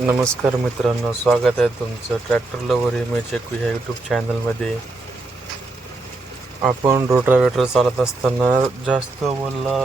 नमस्कार मित्रांनो स्वागत आहे तुमचं ट्रॅक्टर लवर एम एच एकू ह्या यूट्यूब चॅनलमध्ये आपण रोटावेटर चालत असताना जास्त वल्ला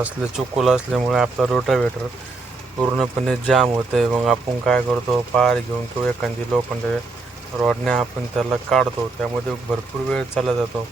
असले चुकूल असल्यामुळे आपला रोटावेटर पूर्णपणे जाम होतं आहे मग आपण काय करतो? पार घेऊन किंवा एखादी लोखंड रॉडने आपण त्याला काढतो. त्यामध्ये भरपूर वेळ चालला जातो.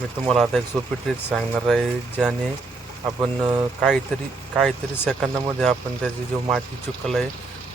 मी तुम्हाला आता एक सोपी ट्रिक सांगणार आहे ज्याने आपण काहीतरी काहीतरी सेकंदामध्ये आपण त्याची जो माती चिखल आहे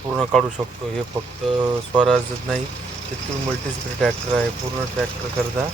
पूर्ण काढू शकतो. हे फक्त स्वराजच नाही तिथून मल्टीस्पीड ट्रॅक्टर आहे. पूर्ण ट्रॅक्टरकरता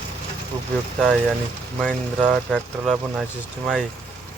उपयुक्त आहे. आणि महिंद्रा ट्रॅक्टरला पण हा सिस्टीम आहे.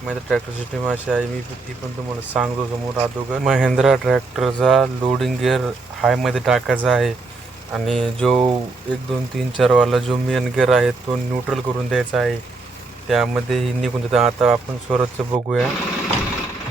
महिंद्रा ट्रॅक्टर सिस्टीम अशी आहे. मी ती पण तुम्हाला सांगतो समोर अगोदर. महिंद्रा ट्रॅक्टरचा लोडिंग गिअर हायमध्ये टाकायचा आहे. आणि जो एक दोन तीन चारवाला जो मेन गिअर आहे तो न्यूट्रल करून द्यायचा आहे. त्यामध्ये ही निघून देतं आता आपण स्वराजचं बघूया.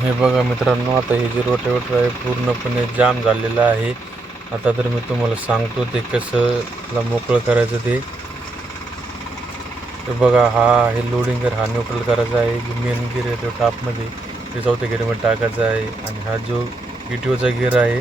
हे बघा मित्रांनो आता हे जे रोटेवेटर आहे पूर्णपणे जाम झालेलं आहे. आता तर मी तुम्हाला सांगतो ते कसं मोकळं करायचं ते. हे बघा हा हे लोडिंग गिअर हा न्यूट्रल करायचा आहे. जो मेन गिअर आहे तो टॉपमध्ये ते चौथ्या गिअरमध्ये टाकायचा आहे. आणि हा जो पी टी ओचा गिअर आहे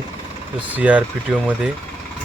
तो सी आर पी टी ओमध्ये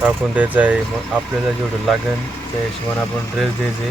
टाकून द्यायचा आहे. मग आपल्याला जेवढं लागेल त्या हिशोबाने आपण ड्रेस द्यायचे.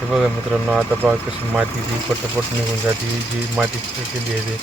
हे बघा मित्रांनो आता बघा कशी माती जी पटपट निघून जाते. जी माती केली आहे ते.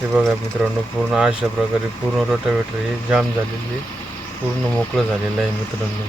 हे बघा मित्रांनो पूर्ण अशा प्रकारे पूर्ण रोटावेटर हे जाम झालेली पूर्ण मोकळं झालेलं आहे मित्रांनो.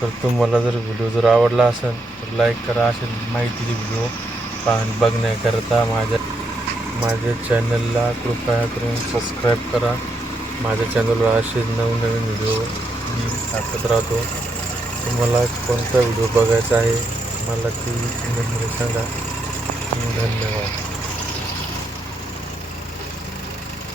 तर तुम्हाला जर व्हिडिओ जर आवडला असेल तर लाईक करा. असेल माहितीचे व्हिडिओ पाहण बघण्याकरता माझ्या माझ्या चॅनलला कृपया करून सबस्क्राईब करा. माझ्या चॅनलवर असे नवनवीन व्हिडिओ मी टाकत राहतो. तुम्हाला कोणता व्हिडिओ बघायचा आहे मला ती सांगा. धन्यवाद.